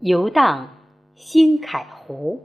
游荡新凯湖，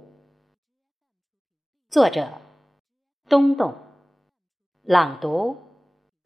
作者东东，朗读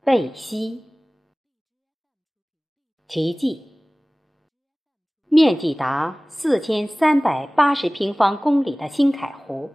贝西。题记：面积达四千三百八十平方公里的新凯湖，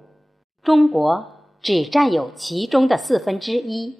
中国只占有其中的四分之一，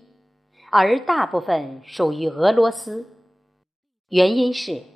而大部分属于俄罗斯。原因是。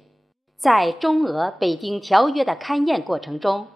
在中俄《北京条约》的勘验过程中，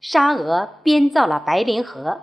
沙俄编造了白令河，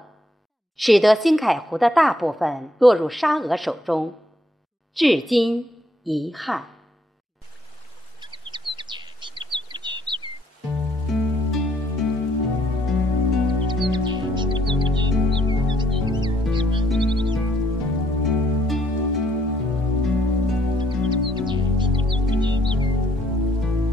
使得兴凯湖的大部分落入沙俄手中，至今遗憾。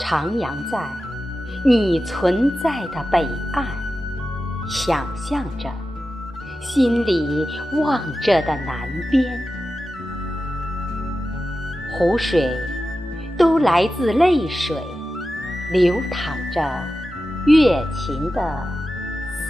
徜徉在你存在的北岸，想象着心里望着的南边，湖水都来自泪水，流淌着月琴的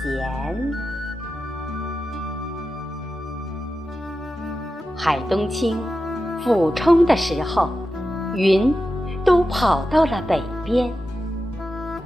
弦。海东青俯冲的时候，云。都跑到了北边，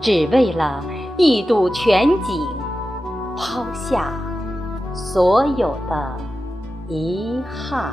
只为了一睹全景，抛下所有的遗憾。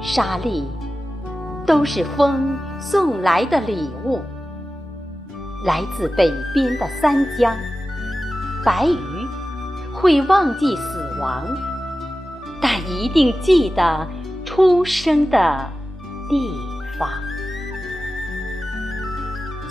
沙粒都是风送来的礼物，来自北边的三江。白鱼会忘记死亡，但一定记得。出生的地方，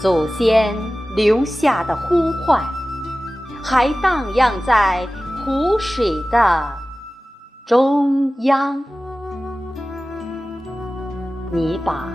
祖先留下的呼唤，还荡漾在湖水的中央。你把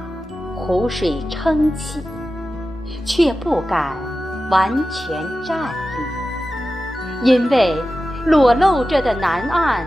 湖水撑起，却不敢完全站立，因为裸露着的南岸，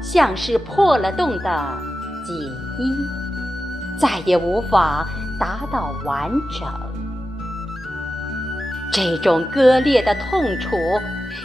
像是破了洞的。锦衣再也无法达到完整，这种割裂的痛楚，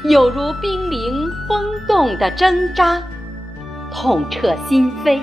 有如冰凌风动的针扎，痛彻心扉，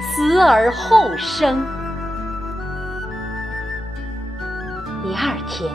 死而后生。第二天，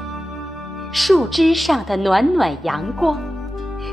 树枝上的暖暖阳光，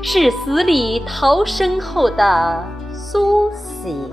是死里逃生后的苏醒。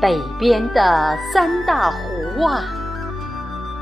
北边的三大湖啊，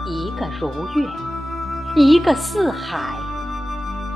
一个如月，一个似海，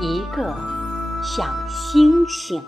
一个像星星。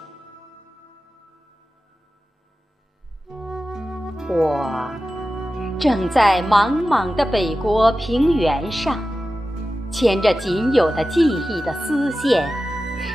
我正在茫茫的北国平原上，牵着仅有的记忆的丝线，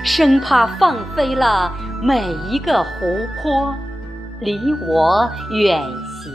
生怕放飞了每一个湖泊，离我远。行，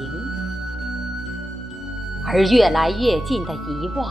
而越来越近的遗忘，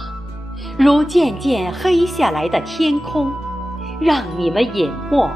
如渐渐黑下来的天空，让你们隐没，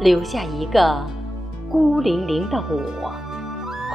留下一个孤零零的我，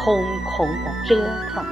空空的折腾，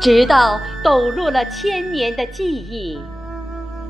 直到抖落了千年的记忆，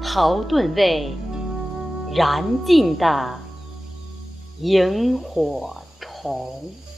逃遁为燃尽的萤火红。